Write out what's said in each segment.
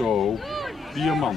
Zo, vier man.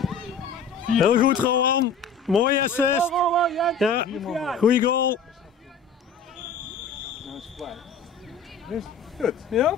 Heel goed, Rowan. Mooi assist. Ja, goeie goal. Goed, ja?